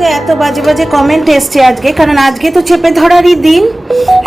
ভিডিওতে এত বাজে বাজে কমেন্ট এসছে আজকে। কারণ আজকে তো চেপে ধরারই দিন।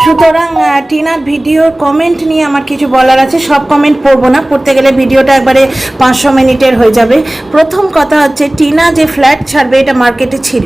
সুতরাং টিনার ভিডিওর কমেন্ট নিয়ে আমার কিছু বলার আছে। সব কমেন্ট পড়ব না। পড়তে গেলে ভিডিওটা একবারে পাঁচশো মিনিটের হয়ে যাবে। প্রথম কথা হচ্ছে, টিনা যে ফ্ল্যাট ছাড়বে, এটা মার্কেটে ছিল।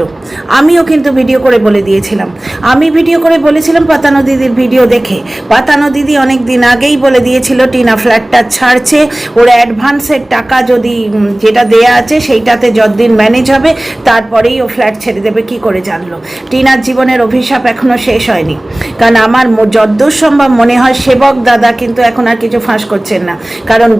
আমিও কিন্তু ভিডিও করে বলে দিয়েছিলাম। আমি ভিডিও করে বলেছিলাম, পাতানো দিদির ভিডিও দেখে। পাতানো দিদি অনেক দিন আগেই বলে দিয়েছিল, টিনা ফ্ল্যাটটা ছাড়ছে। ওর অ্যাডভান্সের টাকা যদি যেটা দেয়া আছে, সেইটাতে যতদিন ম্যানেজ হবে, তারপরেই ও ফ্ল্যাট ছেড়ে দেবে, কি করে জানলো? টিনার জীবনের অভিশাপ এখনও শেষ হয়নি। কারণ আমার যদ্দূর সম্ভব মনে হয় সেবক দাদা কিন্তু এখন আর কিছু ফাঁস করছেন না। কারণ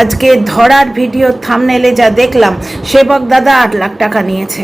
আজকে ধরার ভিডিও থামনেলে যা দেখলাম, সেবক দাদা আট লাখ টাকা নিয়েছে।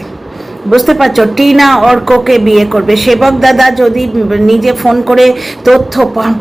বুঝতে পারছ, টিনা অর্ককে বিয়ে করবে। সেবক দাদা যদি নিজে ফোন করে তথ্য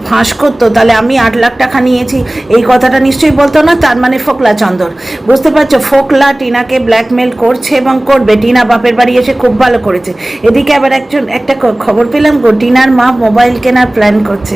ফাঁস করতো, তাহলে আমি আট লাখ টাকা নিয়েছি। এই কথাটা নিশ্চয়ই বলতো না? তার মানে ফোকলা চন্দর। বুঝতে পারছ, ফোকলা টিনাকে ব্ল্যাকমেল করছে এবং করবে। টিনা বাপের বাড়ি এসে খুব ভালো করেছে। এদিকে আবার একজন, একটা খবর পেলাম গো, টিনার মা মোবাইল কেনার প্ল্যান করছে।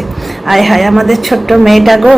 আয় হায়, আমাদের ছোট্ট মেয়েটা গো,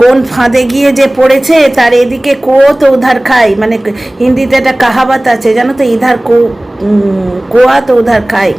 কোন ফাঁদে গিয়ে যে পড়েছে, তার এদিকে কো তো উধার খায়। মানে হিন্দিতে একটা কাহাবাত আছে, জানো তো, ইধার কো কোয়া তো উধার খায়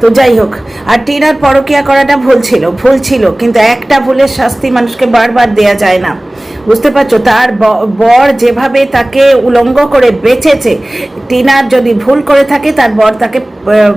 তো যাই হোক, আর টিনার পরকিয়া করাটা ভুল ছিল ভুল ছিল, কিন্তু একটা ভুলের শাস্তি মানুষকে বারবার দেয়া যায় না। বুঝতে পারছ? তার বর যেভাবে তাকে উলঙ্গ করে বেঁচেছে, টিনার যদি ভুল করে থাকে, তার বর তাকে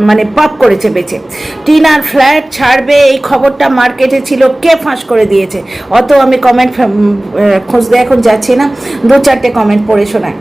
মানে পাপ করেছে বেঁচে। টিনার ফ্ল্যাট ছাড়বে, এই খবরটা মার্কেটে ছিল, কে ফাঁস করে দিয়েছে? অত আমি কমেন্ট খুঁজতে এখন যাচ্ছি না। দু চারটে কমেন্ট পড়ে শোনায়।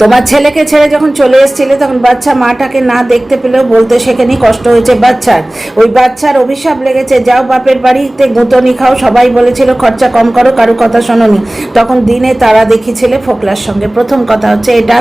তোমার ছেলেকে ছেড়ে যখন চলে এসেছিলে, তখন বাচ্চা মাটাকে না দেখতে পেলেও বলতে সেখানেই কষ্ট হয়েছে বাচ্চার। ওই বাচ্চার অভিশাপ লেগেছে, যাও বাপের বাড়িতে গুঁতনি খাও, সবাই বলেছিল, খরচা কম করো, কারও কথা শোনোনি। তখন দিনে তারা দেখিছিলে ফোকলার সঙ্গে। প্রথম কথা হচ্ছে এটা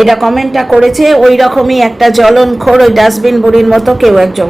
এটা কমেন্টটা করেছে, ওই রকমই একটা জ্বলনখোর, ওই ডাস্টবিন বুড়ির মতো কেউ একজন।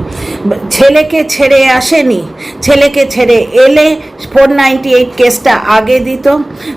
ছেলেকে ছেড়ে আসেনি, ছেলেকে ছেড়ে এলে ফোর নাইনটি এইট কেসটা আগে দিত।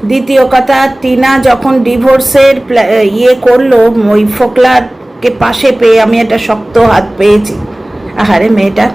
দ্বিতীয় কথা, টিনা যখন ডিভোর্সের ইয়ে করল ওই ফোকলারকে পাশে পেয়ে আমি একটা শক্ত হাত পেয়েছি। আহারে মেয়েটা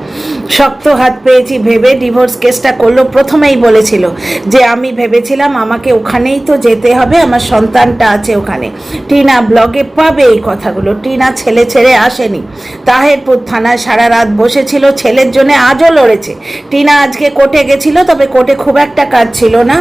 শক্ত হাত পেয়েছি, ভেবে ডিভোর্স কেসটা করল, প্রথমেই বলেছিল যে আমি ভেবেছিলাম আমাকে ওখানেই তো যেতে হবে, আমার সন্তানটা আছে ওখানে। টিনা ব্লগে পাবে এই কথাগুলো। টিনা ছেলে ছেড়ে আসেনি। তাহেরপুর থানায় সারা রাত বসেছিল, ছেলের জন্য আজও লড়েছে। টিনা আজকে কোর্টে গেছিল, তবে কোর্টে খুব একটা কাজ ছিল না।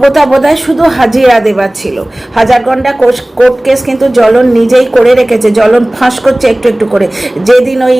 কোথা বোধহয় শুধু হাজিরা দেবার ছিল। হাজার ঘণ্টা কোর্ট কেস কিন্তু জলন নিজেই করে রেখেছে, জলন ফাঁস করছে একটু একটু করে। যেদিন ওই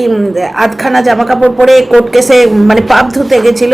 আধখানা জামা কাপড় পরে কোর্ট কেসে মানে পাপ ধুতে গেছিল।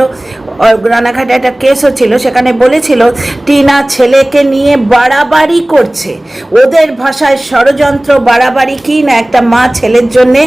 রানাঘাটে একটা কেসও ছিল, সেখানে বলেছিল, টিনা ছেলেকে নিয়ে বাড়াবাড়ি করছে। ওদের ভাষায় ষড়যন্ত্র, বাড়াবাড়ি কি না একটা মা ছেলের জন্যে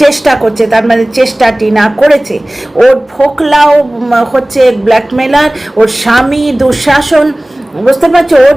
চেষ্টা করছে, তার মানে চেষ্টা টিনা করেছে। ওর ফোকলাও হচ্ছে ব্ল্যাকমেলার ওর স্বামী দুঃশাসন বুঝতে পারছ? ওর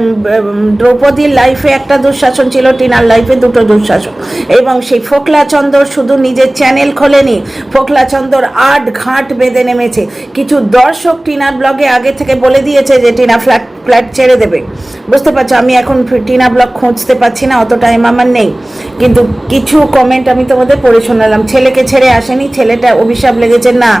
দ্রৌপদীর লাইফে একটা দুঃশাসন ছিল, টিনার লাইফে দুটো দুঃশাসন। এবং সেই ফোকলা চন্দর শুধু নিজের চ্যানেল খোলেনি ফোকলা চন্দর আট ঘাট বেঁধে নেমেছে। কিছু দর্শক টিনার ব্লগে আগে থেকে বলে দিয়েছে যে, টিনা ফ্ল্যাট ফ্ল্যাট ছেড়ে দেবে। বুঝতে পারছ? আমি এখন টিনা ব্লগ খুঁজতে পাচ্ছি না, অত টাইম আমার নেই। কিন্তু কিছু কমেন্ট আমি তোমাদের পড়ে শোনালাম। ছেলেকে ছেড়ে আসেনি, ছেলেটা অভিশাপ লেগেছে, না,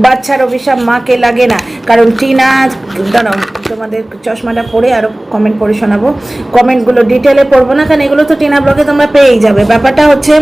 বাচ্চার অভিশাপ মাকে লাগে না। কারণ টিনা, দাঁড়াও। তোমাদের চশমাটা পরে আরও কমেন্ট পড়ে শোনাবো। কমেন্টগুলো ডিটেলে পড়ব না, কারণ এগুলো তো টিনা ব্লগে তোমরা পেয়েই যাবে। ব্যাপারটা হচ্ছে,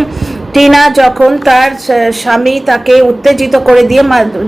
টিনা যখন তার স্বামী তাকে উত্তেজিত করে দিয়ে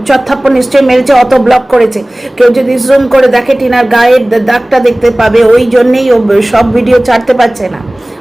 চত্থাপ্প নিশ্চয়ই মেরেছে, অত ব্লক করেছে। কেউ যদি জুম করে দেখে, টিনার গায়ের দাগটা দেখতে পাবে, ওই জন্যেই ও সব ভিডিও ছাড়তে পারছে না।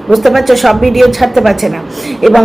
বুঝতে পারছ? সব ভিডিও ছাড়তে পারছে না। এবং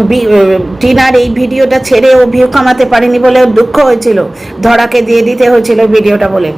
টিনার এই ভিডিওটা ছেড়ে ও ভিউ কামাতে পারেনি বলে দুঃখ হয়েছিল। ধরাকে দিয়ে দিতে হয়েছিল ভিডিওটা বলে।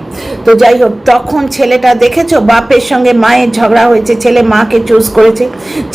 তো যাই হোক, তখন ছেলেটা দেখেছ? বাপের সঙ্গে মায়ের ঝগড়া হয়েছে। ছেলে মাকে চুজ করেছে।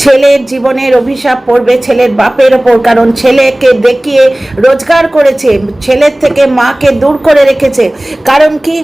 ছেলের জীবনের অভিশাপ পড়বে ছেলের বাপের ওপর, কারণ ছেলেকে দেখিয়ে রোজগার করেছে। ছেলের থেকে মাকে দূর করে রেখেছে। কারণ কি?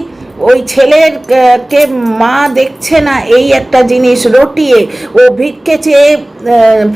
ওই ছেলের কে মা দেখছে না, এই একটা জিনিস রটিয়ে, ও ভিক্ষে চেয়ে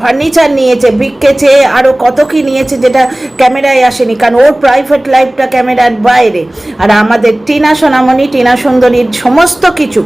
ফার্নিচার নিয়েছে, ভিক্ষে চেয়ে আরও কত কি নিয়েছে যেটা ক্যামেরায় আসেনি, কারণ ওর প্রাইভেট লাইফটা ক্যামেরার বাইরে। আর আমাদের টিনা সোনামণি, টিনা সুন্দরীর সমস্ত কিছু,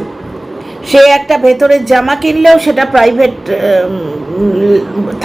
সে একটা ভেতরের জামা কিনলেও সেটা প্রাইভেট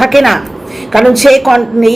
থাকে না। কারণ সে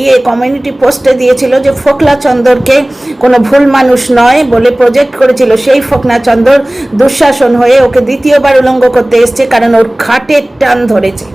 ইয়ে কমিউনিটি পোস্টে দিয়েছিল যে ফোকলা চন্দরকে কোনো ভুল মানুষ নয় বলে প্রজেক্ট করেছিল। সেই ফোকনা চন্দর দুঃশাসন হয়ে ওকে দ্বিতীয়বার উলঙ্গ করতে এসছে কারণ ওর খাটের টান ধরেছে।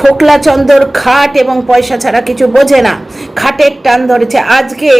ফোকলা চন্দর খাট এবং পয়সা ছাড়া কিছু বোঝে না। খাটের টান ধরেছে। আজকে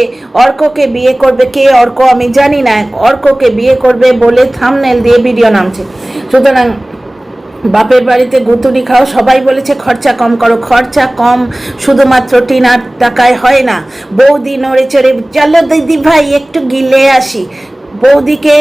অর্ককে বিয়ে করবে কে? অর্ক আমি জানি না। অর্ককে বিয়ে করবে বলে থামনেল দিয়ে ভিডিও নামছে। সুতরাং বাপের বাড়িতে গুঁতুনি খাও। সবাই বলেছে, খরচা কম করো। খরচা কম শুধুমাত্র টিনার টাকায় হয় না। বৌদি নড়ে চড়ে, চলো দিদি ভাই, একটু গিলে আসি। বৌদিকে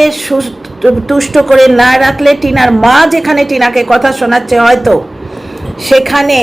তুষ্ট করে না রাখলে টিনার মা যেখানে টিনাকে কথা শোনাচ্ছে হয়তো, সেখানে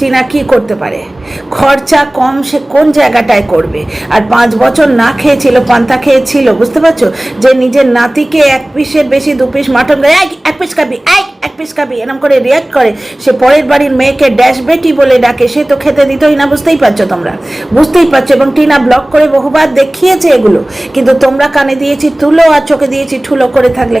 টিনা কি করতে পারে? খরচা কম সে কোন জায়গাটায় করবে? আর পাঁচ বছর না খেয়েছিল পান্তা খেয়েছিল বুঝতে পারছ? যে নিজের নাতিকে এক পিসের বেশি দু পিস মাটন দেয়, "এই, এক পিস খাবি এই এক পিস খাবি। এরকম করে রিয়াক্ট করে। সে পরের বাড়ির মেয়েকে ড্যাশ বেটি বলে ডাকে সে তো খেতে দিতই না বুঝতেই পারছ তোমরা? বুঝতেই পারছ এবং টিনা ব্লক করে বহুবার দেখিয়েছে এগুলো। কিন্তু তোমরা কানে দিয়েছি তুলো আর চোখে দিয়েছি ঠুলো করে থাকলে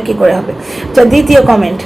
কি করে হবে? তো দ্বিতীয় কমেন্ট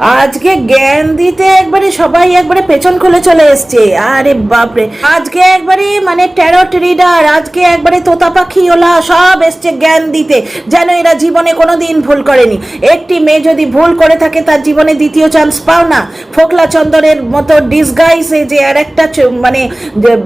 আজকে জ্ঞান দিতে একবারে সবাই একবারে পেছন খুলে চলে এসছে। আরে বাপরে, আজকে একবারে মানে ট্যারট রিডার আজকে একবারে তোতা পাখি ওলা, সব এসছে জ্ঞান দিতে। যেন এরা জীবনে কোনো দিন ভুল করেনি। একটি মেয়ে যদি ভুল করে থাকে, তার জীবনে দ্বিতীয় চান্স পাও না। ফোকলা চন্দনের মতো ডিসগাইসে যে আর একটা মানে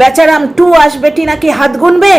বেচারাম টু আসবে, টি নাকি হাত গুনবে?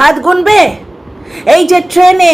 হাত গুনবে? এই যে ট্রেনে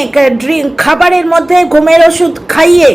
খাবারের মধ্যে ঘুমের ওষুধ খাইয়ে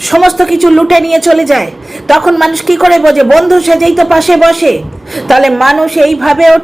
সমস্ত কিছু লুটে নিয়ে চলে যায়। তখন মানুষ কি করে বোঝে? বন্ধু সেজেই তো পাশে বসে। তাহলে মানুষ এইভাবেও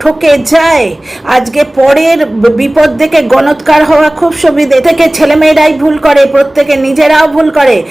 ঠকে যায়। আজকে পরের বিপদ দেখে গণৎকার হওয়া খুব সুবিধে। থেকে ছেলেমেয়েরাই ভুল করে, প্রত্যেকে নিজেরাও ভুল করে।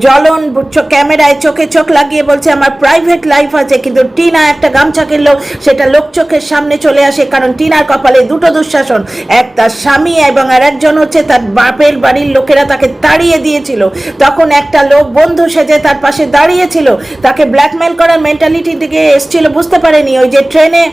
জ্বলন চো- ক্যামেরায় চোখে চোখ লাগিয়ে বলছে, আমার প্রাইভেট লাইফ আছে। কিন্তু টিনা একটা গামছা কিনলো, সেটা লোক চোখের সামনে চলে আসে, কারণ টিনার কপালে দুটো দুঃশাসন। এক তার স্বামী এবং আর একজন হচ্ছে তার বাপের বাড়ির লোকেরা তাকে তাড়িয়ে দিয়েছিল। তখন একটা লোক বন্ধু সেজে তার পাশে দাঁড়িয়েছিল। তাকে ব্ল্যাকমেল করার মেন্টালিটি দিকে এসছিল, বুঝতে পারেনি। ওই যে ট্রেনে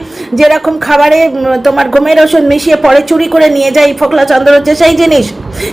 যেরকম খাবারে তোমার ঘুমের ওষুধ মিশিয়ে পরে চুরি করে নিয়ে যায় ফোকলা চন্দ্র হচ্ছে সেই জিনিস।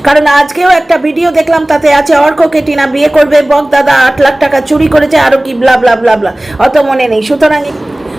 কারণ আজকেও একটা ভিডিও দেখলাম, তাতে আছে অর্ককে টিনা বিয়ে করবে, বক দাদা আট লাখ টাকা চুরি করেছে আরও কি ব্লা ব্লা ব্লা ব্লা অত মনে নেই। সুতরাং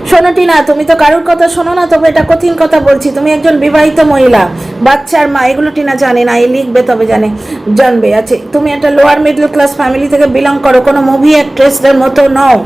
শোনো টিনা, তুমি তো কারোর কথা শোনো না, তবে এটা কঠিন কথা বলছি। তুমি একজন বিবাহিত মহিলা, বাচ্চার মা, এগুলো টিনা জানে না এই লিখবে তবে জানে, জানবে। আছে তুমি একটা লোয়ার মিডল ক্লাস ফ্যামিলি থেকে বিলং করো, কোনো মুভি অ্যাক্ট্রেসদের মতো নও।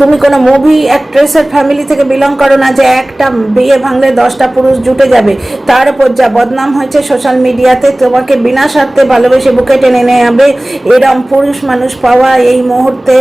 তুমি কোনো মুভি অ্যাক্ট্রেসের ফ্যামিলি থেকে বিলং করো না যে একটা বিয়ে ভাঙলে দশটা পুরুষ জুটে যাবে। তার উপর যা বদনাম হয়েছে সোশ্যাল মিডিয়াতে তোমাকে বিনা স্বার্থে ভালোবেসে বুকে টেনে হবে। এরম পুরুষ মানুষ পাওয়া এই মুহূর্তে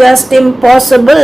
জাস্ট ইম্পসিবল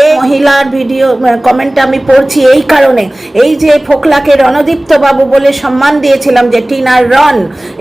এই মহিলার ভিডিও কমেন্টটা আমি পড়ছি এই কারণে। এই যে ফোকলাকে রণদীপ্ত বাবু বলে সম্মান দিয়েছিলাম যে টিনার রন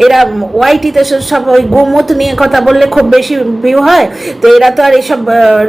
এরা ওয়াইটিতে সব ওই গোমুত নিয়ে কথা বললে খুব বেশি ভিউ হয়। তো এরা তো আর এসব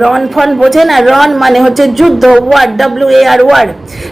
রন ফন বোঝে না রন মানে হচ্ছে যুদ্ধ war W A R war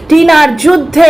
টিনার যুদ্ধে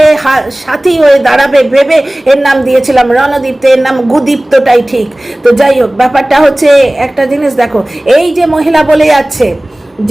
সাথী হয়ে দাঁড়াবে ভেবে এর নাম দিয়েছিলাম রণদীপ্ত এর নাম গুদীপ্তটাই ঠিক। তো যাই হোক, ব্যাপারটা হচ্ছে একটা জিনিস দেখো, এই যে মহিলা বলে যাচ্ছে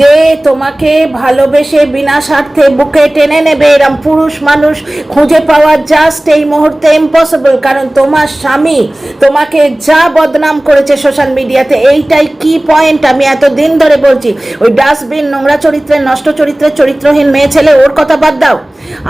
যে তোমাকে ভালোবেসে বিনা স্বার্থে বুকে টেনে নেবে এরম পুরুষ মানুষ খুঁজে পাওয়া জাস্ট এই মুহূর্তে ইম্পসিবল কারণ তোমার স্বামী তোমাকে যা বদনাম করেছে সোশ্যাল মিডিয়াতে এইটাই কি পয়েন্ট আমি এত দিন ধরে বলছি। ওই ডাস্টবিন নোংরা চরিত্রের, নষ্ট চরিত্রের, চরিত্রহীন মেয়ে ছেলে, ওর কথা বাদ দাও।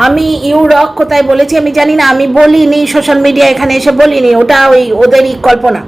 আমি ইউরক কোথায় বলেছি আমি জানি না, আমি বলিনি সোশ্যাল মিডিয়া এখানে এসে বলিনি, ওটা ওই ওদেরই কল্পনা।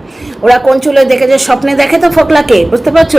ওরা কোন চুলে দেখেছে স্বপ্নে দেখে তো ফোকলাকে, বুঝতে পারছ?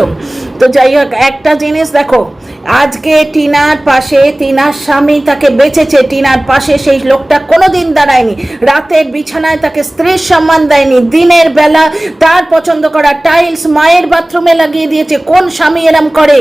তো যাই হোক, একটা জিনিস দেখো, আজকে টিনার পাশে, টিনার স্বামী তাকে বেঁচেছে, টিনার পাশে সেই লোকটা কোনো দিন দাঁড়ায়নি। রাতের বিছানায় তাকে স্ত্রীর সম্মান দেয়নি, দিনের বেলা তার পছন্দ করা টাইলস মায়ের বাথরুমে লাগিয়ে দিয়েছে, কোন স্বামী এরম করে?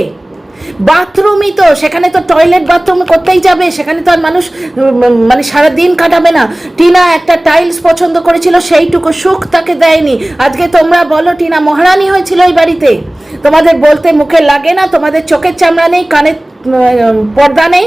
বাথরুমই তো, সেখানে তো টয়লেট বাথরুম করতেই যাবে, সেখানে তো আর মানুষ মানে সারা দিন কাটাবে না। টিনা একটা টাইলস পছন্দ করেছিল, সেইটুকু সুখ তাকে দেয়নি। আজকে তোমরা বলো, টিনা মহারানী হয়েছিল এই বাড়িতে? তোমাদের বলতে মুখে লাগে না, তোমাদের চোখের চামড়া নেই কানের পর্দা নেই?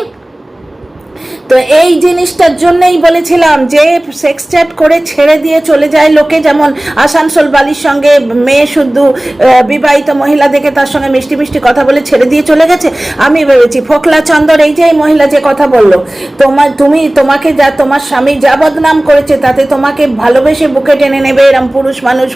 তো এই জিনিসটার জন্যই বলেছিলাম যে সেক্স চ্যাট করে ছেড়ে দিয়ে চলে যায় লোকে। যেমন আসানসোল বালির সঙ্গে মেয়ে আহ, বিবাহিত মহিলা দেখে তার সঙ্গে মিষ্টি মিষ্টি কথা বলে ছেড়ে দিয়ে চলে গেছে। আমি ভেবেছি ফোকলা চন্দর এই যে এই মহিলা যে কথা বলল তোমার তুমি তোমাকে যা তোমার স্বামী যা বদনাম করেছে তাতে তোমাকে ভালোবেসে বুকে টেনে নেবে এরম পুরুষ মানুষ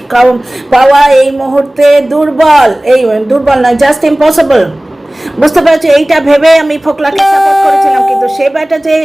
পাওয়া এই মুহূর্তে দুর্বল। এই দুর্বল নয় জাস্ট ইম্পসিবল বুঝতে পেরেছ? এইটা ভেবে আমি ফোকলাকে সাপোর্ট করেছিলাম, কিন্তু সে ব্যাটা যে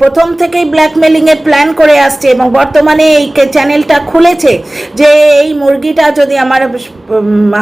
প্রথম থেকেই ব্ল্যাকমেলিং এর প্ল্যান করে আসছে এবং বর্তমানে এই চ্যানেলটা খুলেছে যে, এই মুরগিটা যদি আমার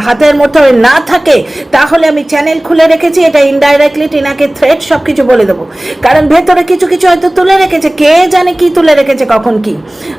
হাতের মতো না থাকে, তাহলে আমি চ্যানেল খুলে রেখেছি, এটা ইনডাইরেক্টলি টিনাকে থ্রেট সব কিছু বলে দেবো। কারণ ভেতরে কিছু কিছু হয়তো তুলে রেখেছে, কে জানে কি তুলে রেখেছে, কখন কি?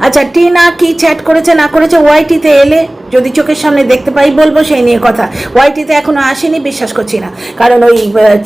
আচ্ছা টিনা কি চ্যাট করেছে, না করেছে ওয়াইটিতে এলে যদি চোখের সামনে দেখতে পাই, বলব সেই নিয়ে কথা। ওয়াইটিতে এখনও আসেনি, বিশ্বাস করছি না। কারণ ওই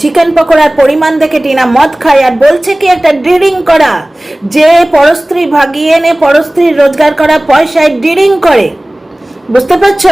চিকেন পকোড়ার পরিমাণ দেখে টিনা মদ খায় আর বলছে কি একটা ড্রিডিং করা। যে পরস্ত্রী ভাগিয়ে এনে পরস্ত্রীর রোজগার করা পয়সায় ড্রিডিং করে। বুঝতে পারছ?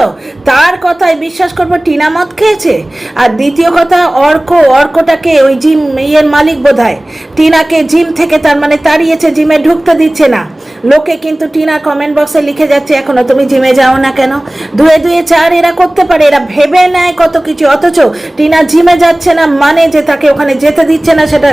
তার কথায় বিশ্বাস করব টিনা মদ খেয়েছে? আর দ্বিতীয় কথা, অর্ক, অর্কটাকে ওই জিম, ইয়ের মালিক বোধহয়। টিনাকে জিম থেকে তার মানে তাড়িয়েছে, জিমে ঢুকতে দিচ্ছে না। লোকে কিন্তু টিনা কমেন্ট বক্সে লিখে যাচ্ছে, এখনও তুমি জিমে যাও না কেন? দুয়ে দুয়ে চার, এরা করতে পারে, এরা ভেবে নেয় কত কিছু, অথচ টিনা জিমে যাচ্ছে না মানে যে তাকে ওখানে যেতে দিচ্ছে না, সেটা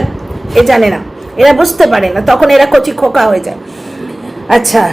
এ জানে না। এরা বুঝতে পারে না, তখন এরা কচি খোকা হয়ে যায়। আচ্ছা।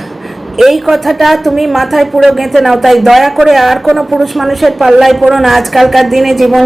এই কথাটা তুমি মাথায় পুরো গেঁথে নাও, তাই দয়া করে আর কোনো পুরুষ মানুষের পাল্লায় পড়ো না। আজকালকার দিনে জীবন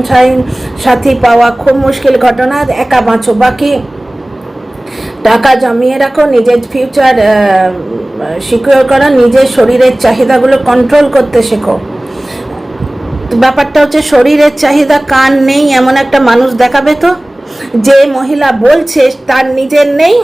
সাথী পাওয়া খুব মুশকিল ঘটনা, একা বাঁচো। বাকি টাকা জমিয়ে রাখো, নিজের ফিউচার সিকিউর করা, নিজের শরীরের চাহিদাগুলো কন্ট্রোল করতে শেখো। ব্যাপারটা হচ্ছে শরীরের চাহিদা কান নেই, এমন একটা মানুষ দেখাবে তো? যে মহিলা বলছে তার নিজের নেই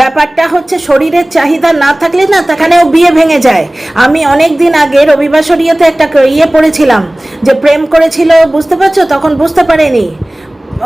ব্যাপারটা হচ্ছে শরীরের চাহিদা না থাকলে না সেখানেও বিয়ে ভেঙে যায়। আমি অনেক দিন আগে রবিবাসরিয়াতে একটা ইয়ে পড়েছিলাম যে প্রেম করেছিল, বুঝতে পারছ? তখন বুঝতে পারেনি।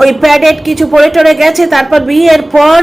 ওই প্যাডেট কিছু পড়ে টরে গেছে, তারপর বিয়ের পর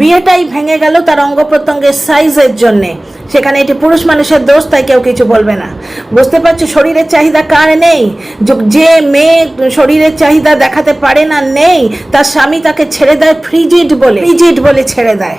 বিয়েটাই ভেঙে গেল তার অঙ্গ প্রত্যঙ্গের সাইজের জন্যে। সেখানে এটি পুরুষ মানুষের দোষ, তাই কেউ কিছু বলবে না। বুঝতে পারছ, শরীরের চাহিদা কার নেই? যে- মেয়ে শরীরের চাহিদা দেখাতে পারে না, নেই, তার স্বামী তাকে ছেড়ে দেয় ফ্রিজিড বলে। ফ্রিজিড বলে ছেড়ে দেয়।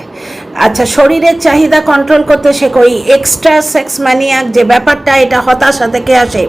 আচ্ছা শরীরের চাহিদা কন্ট্রোল করতে শেখো। এই এক্সট্রা সেক্স ম্যানিয়াক যে ব্যাপারটা, এটা হতাশা থেকে আসে।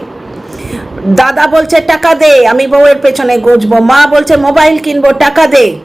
দাদা বলছে, টাকা দে, আমি বউয়ের পেছনে গুজবো। মা বলছে, মোবাইল কিনবো, টাকা দে।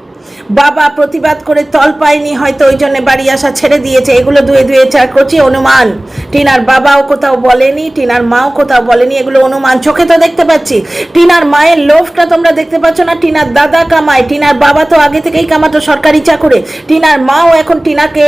বাবা প্রতিবাদ করে তল পায়নি, হয়তো ওই জন্য বাড়ি আসা ছেড়ে দিয়েছে। এগুলো দুয়ে দুয়ে চার করছি, অনুমান। টিনার বাবাও কোথাও বলেনি, টিনার মাও কোথাও বলেনি, এগুলো অনুমান। চোখে তো দেখতে পাচ্ছি। টিনার মায়ের লোভটা তোমরা দেখতে পাচ্ছ না, টিনার দাদা কামায়, টিনার বাবা তো আগে থেকেই কামাতো সরকারি চাকুরে। টিনার মাও এখন টিনাকে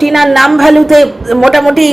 টিনার নাম ভ্যালুতে মোটামুটি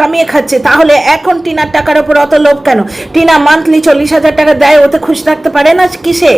কামিয়ে খাচ্ছে। তাহলে এখন টিনার টাকার ওপর অত লোভ কেন? টিনা মান্থলি চল্লিশ হাজার টাকা দেয়, ওতে খুশি থাকতে পারে না কিসে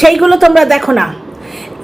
সেইগুলো তোমরা দেখো না।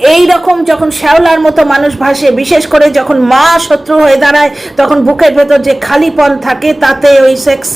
এই রকম যখন শ্যাওলার মতো মানুষ ভাসে, বিশেষ করে যখন মা শত্রু হয়ে দাঁড়ায়, তখন বুকের ভেতর যে খালিপন থাকে, তাতে ওই সেক্স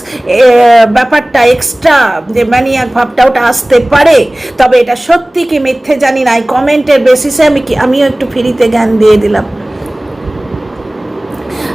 ব্যাপারটা এক্সট্রা যে ম্যানিয়াক ভাবটা ওটা আসতে পারে। তবে এটা সত্যি কি মিথ্যে জানি না, এই কমেন্টের বেসিসে আমি কি, আমিও একটু ফ্রিতে জ্ঞান দিয়ে দিলাম।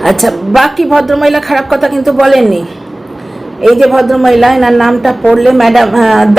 আচ্ছা বাকি ভদ্রমহিলা খারাপ কথা কিন্তু বলেননি। এই যে ভদ্রমহিলা, এনার নামটা পড়লে ম্যাডাম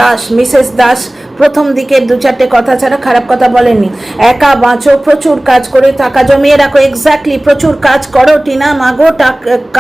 দাস মিসেস দাস প্রথম দিকে দু চারটে কথা ছাড়া খারাপ কথা বলেননি। একা বাঁচো, প্রচুর কাজ করে টাকা জমিয়ে রাখো এক্স্যাক্টলি প্রচুর কাজ করো, টিনা, মাগো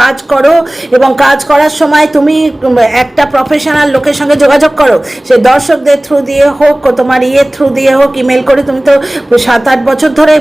কাজ করো এবং কাজ করার সময় তুমি একটা প্রফেশনাল লোকের সঙ্গে যোগাযোগ করো। সে দর্শকদের থ্রু দিয়ে হোক, তোমার ইয়ে থ্রু দিয়ে হোক ইমেল করে তুমি তো সাত আট বছর ধরে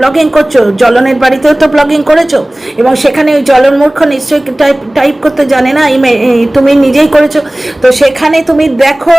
ব্লগিং করছ, জলনের বাড়িতেও তো ব্লগিং করেছ এবং সেখানে ওই জলন মূর্খ নিশ্চয়ই টাইপ টাইপ করতে জানে না ইমেল তুমি নিজেই করেছ। তো সেখানে তুমি দেখো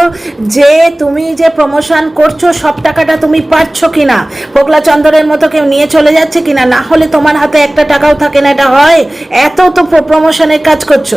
যে তুমি যে প্রমোশন করছ, সব টাকাটা তুমি পাচ্ছ কিনা? পোকলা চন্দরের মতো কেউ নিয়ে চলে যাচ্ছে কিনা? না হলে তোমার হাতে একটা টাকাও থাকে না, এটা হয়? এত তো প্রমোশনের কাজ করছ।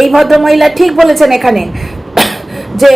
এই ভদ্রমহিলা ঠিক বলেছেন এখানে যে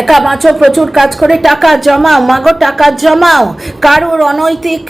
একা বাঁচো প্রচুর কাজ করে, টাকা জমাও। মাগো, টাকা জমাও। কারোর অনৈতিক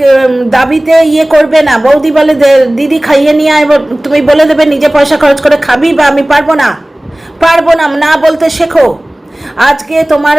দাবিতে ইয়ে করবে না। বৌদি বলে দিদি খাইয়ে নিয়ে আয় তুমি বলে দেবে, নিজে পয়সা খরচ করে খাবি বা আমি পারব না? পারব না না বলতে শেখো। আজকে তোমার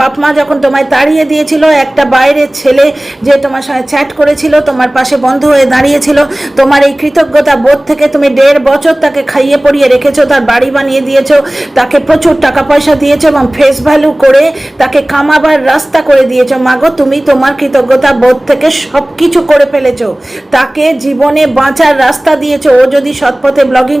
বাপ মা যখন তোমায় তাড়িয়ে দিয়েছিল, একটা বাইরের ছেলে যে তোমার সঙ্গে চ্যাট করেছিল, তোমার পাশে বন্ধু হয়ে দাঁড়িয়েছিল, তোমার এই কৃতজ্ঞতা বোধ থেকে তুমি দেড় বছর তাকে খাইয়ে পড়িয়ে রেখেছো, তার বাড়ি বানিয়ে দিয়েছ, তাকে প্রচুর টাকা পয়সা দিয়েছ এবং ফেস ভ্যালু করে তাকে কামাবার রাস্তা করে দিয়েছ। মাগো, তুমি তোমার কৃতজ্ঞতা বোধ থেকে সব কিছু করে ফেলেছো। তাকে জীবনে বাঁচার রাস্তা দিয়েছ। ও যদি সৎপথে ব্লগিং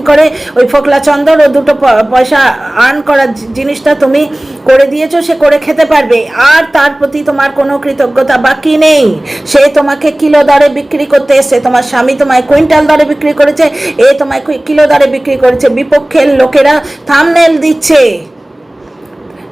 করে, ওই ফোকলা চন্দর ও দুটো পয়সা আর্ন করার জিনিসটা তুমি করে দিয়েছ, সে করে খেতে পারবে। আর তার প্রতি তোমার কোনো কৃতজ্ঞতা বাকি নেই। সে তোমাকে কিলো দরে বিক্রি করতে এসে তোমার স্বামী তোমায় কুইন্টাল দরে বিক্রি করেছে। এ তোমায় কিলো দরে বিক্রি করেছে। বিপক্ষের লোকেরা থামনেল দিচ্ছে।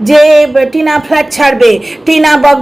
যে টিনা ফ্ল্যাট ছাড়বে, টিনা বক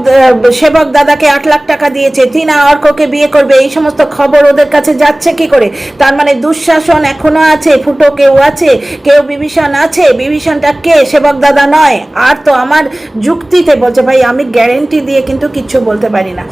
সেবক দাদাকে আট লাখ টাকা দিয়েছে, টিনা অর্ককে বিয়ে করবে, এই সমস্ত খবর ওদের কাছে যাচ্ছে কি করে? তার মানে দুঃশাসন এখনও আছে, ফুটো কেউ আছে, কেউ বিভীষণ আছে, বিভীষণটা কে? সেবক দাদা নয়। আর তো আমার যুক্তিতে বলছে, ভাই, আমি গ্যারেন্টি দিয়ে কিন্তু কিচ্ছু বলতে পারি না।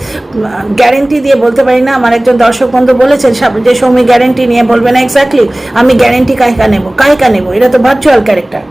গ্যারেন্টি দিয়ে বলতে পারি না। আমার একজন দর্শক বন্ধু বলেছেন যে সৌমি গ্যারেন্টি নিয়ে বলবে না এক্স্যাক্টলি আমি গ্যারেন্টি কাহিকা নেব কাহিকা নেব। এটা তো ভার্চুয়াল ক্যারেক্টার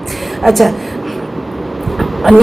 আচ্ছা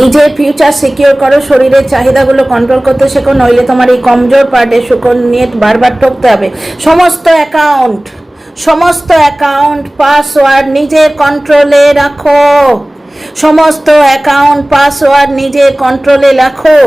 নিজের ফিউচার সিকিওর করো, শরীরের চাহিদাগুলো কন্ট্রোল করতে শেখো, নইলে তোমার এই কমজোর পার্টে শুকন নিয়ে বারবার ঠকতে হবে। সমস্ত অ্যাকাউন্ট সমস্ত অ্যাকাউন্ট পাসওয়ার্ড নিজের কন্ট্রোলে রাখো। সমস্ত অ্যাকাউন্ট পাসওয়ার্ড নিজের কন্ট্রোলে রাখো।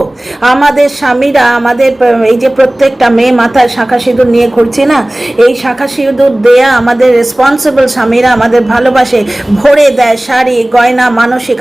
আমাদের স্বামীরা, আমাদের এই যে প্রত্যেকটা মেয়ে মাথায় শাখা সিঁদুর নিয়ে ঘুরছে না, এই শাখা সিঁদুর দেয়া আমাদের রেসপন্সিবল স্বামীরা আমাদের ভালোবাসে, ভরে দেয় শাড়ি, গয়না, মানসিক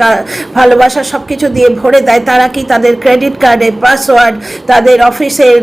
ভালোবাসা সব কিছু দিয়ে ভরে দেয়। তারা কি তাদের ক্রেডিট কার্ডের পাসওয়ার্ড তাদের অফিসের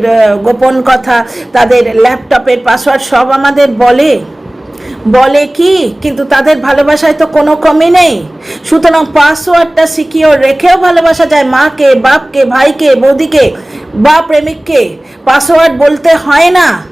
গোপন কথা, তাদের ল্যাপটপের পাসওয়ার্ড সব আমাদের বলে? বলে কি? কিন্তু তাদের ভালোবাসায় তো কোনো কমই নেই। সুতরাং পাসওয়ার্ডটা সিকিওর রেখেও ভালোবাসা যায় মাকে, বাপকে, ভাইকে, বৌদিকে, বা প্রেমিককে। পাসওয়ার্ড বলতে হয় না।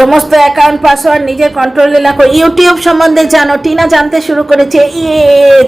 সমস্ত অ্যাকাউন্ট পাসওয়ার্ড নিজের কন্ট্রোলে রাখো। ইউটিউব সম্বন্ধে জানো, টিনা জানতে শুরু করেছে ইয়ে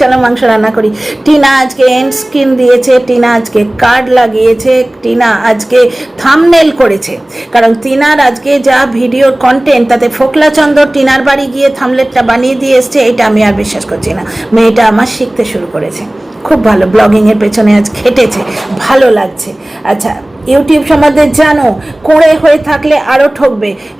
চলো মাংস রান্না করি। টিনা আজকে এন্ড স্ক্রিন দিয়েছে, টিনা আজকে কার্ড লাগিয়েছে, টিনা আজকে থামনেল করেছে। কারণ টিনার আজকে যা ভিডিওর কন্টেন্ট তাতে ফোকলা চন্দর টিনার বাড়ি গিয়ে থামলেটটা বানিয়ে দিয়ে এসছে, এটা আমি আর বিশ্বাস করছি না। মেয়েটা আমার শিখতে শুরু করেছে। খুব ভালো ব্লগিংয়ের পেছনে আজ খেটেছে, ভালো লাগছে। আচ্ছা ইউটিউব সম্বন্ধে জানো করে হয়ে থাকলে আরও ঠকবে।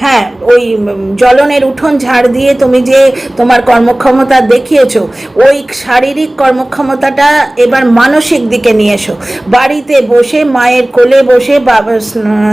হ্যাঁ ওই উম, জ্বলনের উঠোন ঝাড় দিয়ে তুমি যে তোমার কর্মক্ষমতা দেখিয়েছো ওই শারীরিক কর্মক্ষমতাটা এবার মানসিক দিকে নিয়ে এসো। বাড়িতে বসে মায়ের কোলে বসে বাবা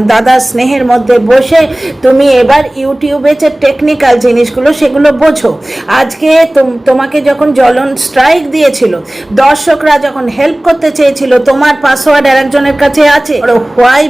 দাদার স্নেহের মধ্যে বসে তুমি এবার ইউটিউবে যে টেকনিক্যাল জিনিসগুলো সেগুলো বোঝো। আজকে তোম- তোমাকে যখন জ্বলন স্ট্রাইক দিয়েছিল দর্শকরা যখন হেল্প করতে চেয়েছিল তোমার পাসওয়ার্ড আর একজনের কাছে আছে? হোয়াই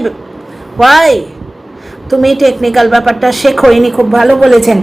হোয়াই তুমি টেকনিক্যাল ব্যাপারটা শেখো ইনি খুব ভালো বলেছেন।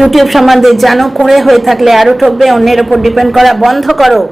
ইউটিউব সম্বন্ধে জানো করে হয়ে থাকলে আরও ঠকবে, অন্যের ওপর ডিপেন্ড করা বন্ধ করো।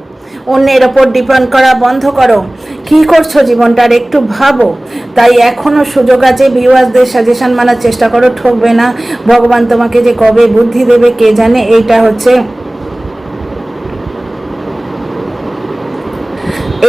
অন্যের ওপর ডিপেন্ড করা বন্ধ করো। কি করছ জীবনটার একটু ভাবো। তাই এখনও সুযোগ আছে ভিউয়ার্সদের সাজেশন মানার চেষ্টা করো, ঠকবে না। ভগবান তোমাকে যে কবে বুদ্ধি দেবে, কে জানে, এইটা হচ্ছে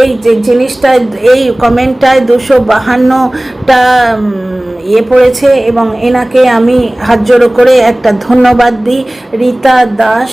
এই যে জিনিসটা, এই কমেন্টটায় দুশো বাহান্নটা ইয়ে পড়েছে এবং এনাকে আমি হাত জোড়ো করে একটা ধন্যবাদ দিই। রীতা দাস,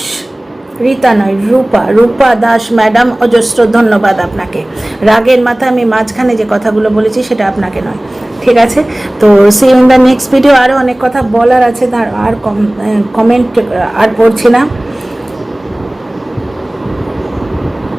রীতা নয়, রূপা রূপা দাস ম্যাডাম, অজস্র ধন্যবাদ আপনাকে। রাগের মাথা আমি মাঝখানে যে কথাগুলো বলেছি সেটা আপনাকে নয়। ঠিক আছে? তো see in the next video আরও অনেক কথা বলার আছে আর কমেন্ট আর পড়ছি না।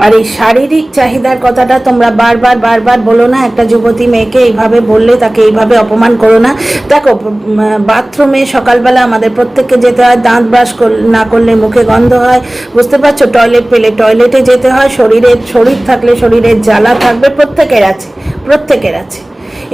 আর এই শারীরিক চাহিদার কথাটা তোমরা বারবার বারবার বলো না। একটা যুবতী মেয়েকে এইভাবে বললে তাকে এইভাবে অপমান করো না। দেখো বাথরুমে সকালবেলা আমাদের প্রত্যেককে যেতে হয়, দাঁত ব্রাশ না করলে মুখে গন্ধ হয়। বুঝতে পারছ? টয়লেট পেলে টয়লেটে যেতে হয় শরীরের শরীর থাকলে শরীরের জ্বালা থাকবে, প্রত্যেকের আছে প্রত্যেকের আছে।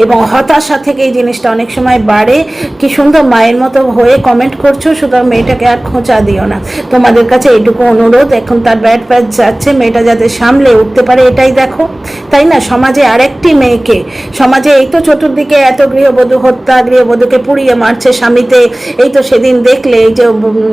এবং হতাশা থেকে এই জিনিসটা অনেক সময় বাড়ে। কি সুন্দর মায়ের মতো হয়ে কমেন্ট করছ, সুতরাং মেয়েটাকে আর খোঁচা দিও না। তোমাদের কাছে এইটুকু অনুরোধ, এখন তার ব্যাট প্যাচ যাচ্ছে, মেয়েটা যাতে সামলে উঠতে পারে এটাই দেখো। তাই না? সমাজে আরেকটি মেয়েকে, সমাজে এই তো চতুর্দিকে এত গৃহবধূ হত্যা, গৃহবধূকে পুড়িয়ে মারছে স্বামীতে। এই তো সেদিন দেখলে, এই যে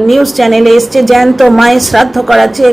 নিউজ চ্যানেলে এসছে, জ্যান্ত মায়ের শ্রাদ্ধ করাচ্ছে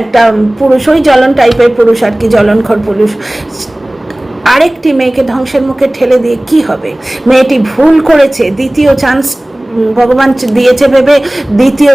একটা পুরুষ, ওই জ্বলন টাইপের পুরুষ আর কি, জ্বলনখর পুরুষ। আরেকটি মেয়েকে ধ্বংসের মুখে ঠেলে দিয়ে কি হবে? মেয়েটি ভুল করেছে, দ্বিতীয় চান্স ভগবান দিয়েছে ভেবে দ্বিতীয়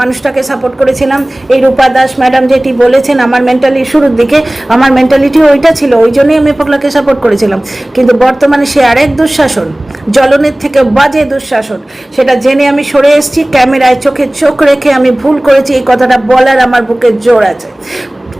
মানুষটাকে সাপোর্ট করেছিলাম। এই রূপা দাস ম্যাডাম যেটি বলেছেন, আমার মেন্টালি শুরুর দিকে, আমার মেন্টালিটি ওইটা ছিল, ওই জন্যই আমি পগলাকে সাপোর্ট করেছিলাম। কিন্তু বর্তমানে সে আরেক দুঃশাসন জ্বলনের থেকে বাজে দুঃশাসন। সেটা জেনে আমি সরে এসেছি, ক্যামেরায় চোখে চোখ রেখে আমি ভুল করেছি, এই কথাটা বলার আমার বুকে জোর আছে।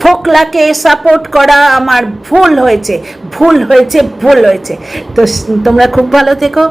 ফোকলাকে সাপোর্ট করা আমার ভুল হয়েছে ভুল হয়েছে ভুল হয়েছে। তো তোমরা খুব ভালো থেকো,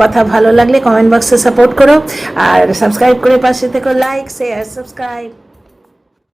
কথা ভালো লাগলে কমেন্ট বক্সে সাপোর্ট করো, আর সাবস্ক্রাইব করে পাশে থেকো লাইক শেয়ার সাবস্ক্রাইব